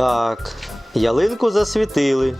Так, ялинку засвітили.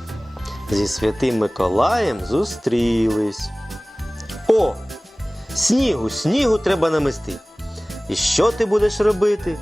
Зі святим Миколаєм зустрілись. О! Снігу, снігу треба намести. І що ти будеш робити?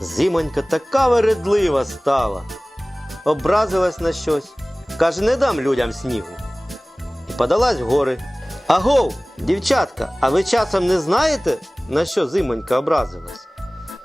Зимонька така вередлива стала. Образилась на щось. Каже, не дам людям снігу. І подалась в гори. Агов, дівчатка, а ви часом не знаєте, на що зимонька образилась?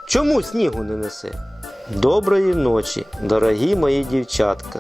Чому снігу не несе? Доброї ночі, дорогі мої дівчатка.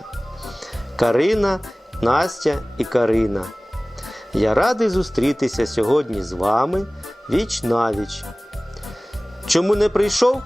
Карина, Настя і Карина. Я радий зустрітися сьогодні з вами віч навіч. Чому не прийшов?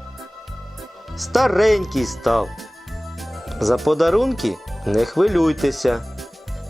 Старенький став. За подарунки не хвилюйтеся.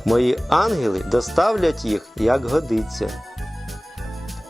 Мої ангели доставлять їх, як годиться.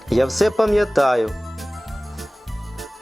Я все пам'ятаю.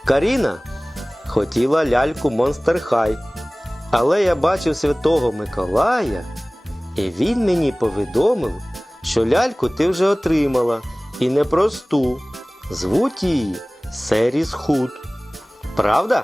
Каріна хотіла ляльку Monster High, але я бачив святого Миколая, і він мені повідомив, що ляльку ти вже отримала і не просту. Звуть її Серіс Худ. Правда?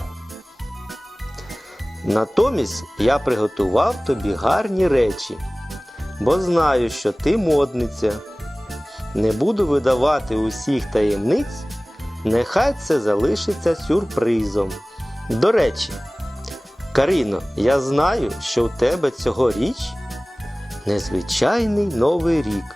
Натомість я приготував тобі гарні речі, бо знаю, що ти модниця. Не буду видавати усіх таємниць, нехай це залишиться сюрпризом. До речі, Каріно, я знаю, що у тебе цьогоріч незвичайний новий рік.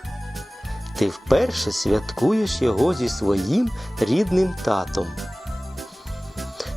Ти вперше святкуєш його зі своїм рідним татом.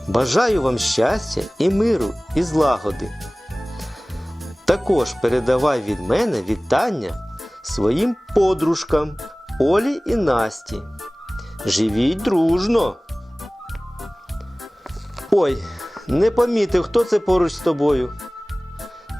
Бажаю вам щастя і миру, і злагоди. Також передавай від мене вітання своїм подружкам Олі і Насті. Живіть дружно. Ой, не помітив, хто це поруч з тобою.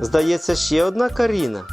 Здається, ще одна Каріна.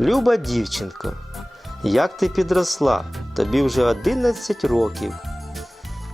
Люба дівчинко, як ти підросла? Тобі вже 11 років.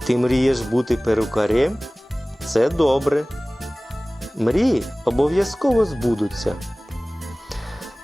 Ти мрієш бути перукарем? Це добре. Мрії обов'язково збудуться.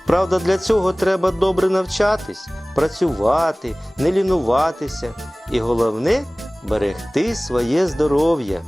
Правда, для цього треба добре навчатись, працювати, не лінуватися і головне берегти своє здоров'я.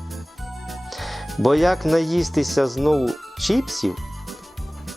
Бо як наїстися знову чіпсів,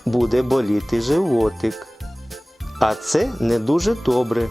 буде боліти животик. А це не дуже добре.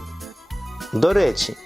До речі,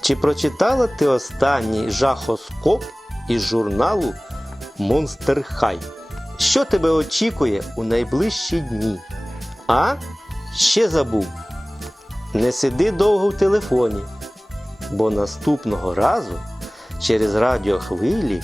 чи прочитала ти останній жахоскоп із журналу Monster High? Що тебе очікує у найближчі дні? А? Ще забув. Не сиди довго в телефоні, бо наступного разу через радіохвилі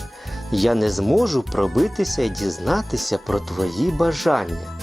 я не зможу пробитися і дізнатися про твої бажання.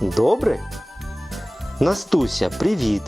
Добре? Настуся, привіт!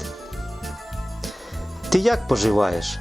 Ти як поживаєш?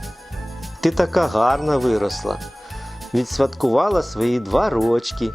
Ти така гарна виросла. Відсвяткувала свої два рочки.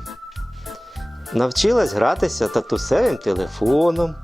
Навчилась гратися татусевим телефоном.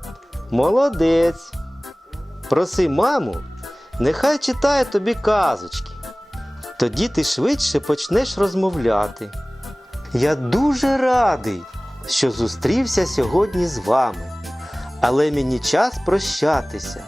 Молодець. Проси маму, нехай читає тобі казочки. Тоді ти швидше почнеш розмовляти. Я дуже радий, що зустрівся сьогодні з вами. Але мені час прощатися.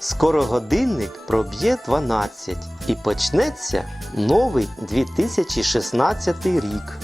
Скоро годинник проб'є 12 і почнеться новий 2016 рік.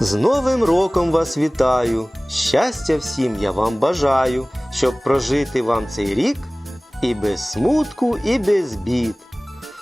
З Новим роком вас вітаю! Щастя всім я вам бажаю, щоб прожити вам цей рік і без смутку, і без бід.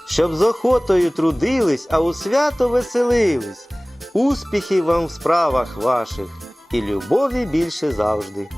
Щоб з охотою трудились, а у свято веселились. Успіхів вам в справах ваших і любові більше завжди.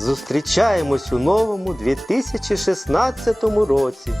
Зустрічаємось у новому 2016 році.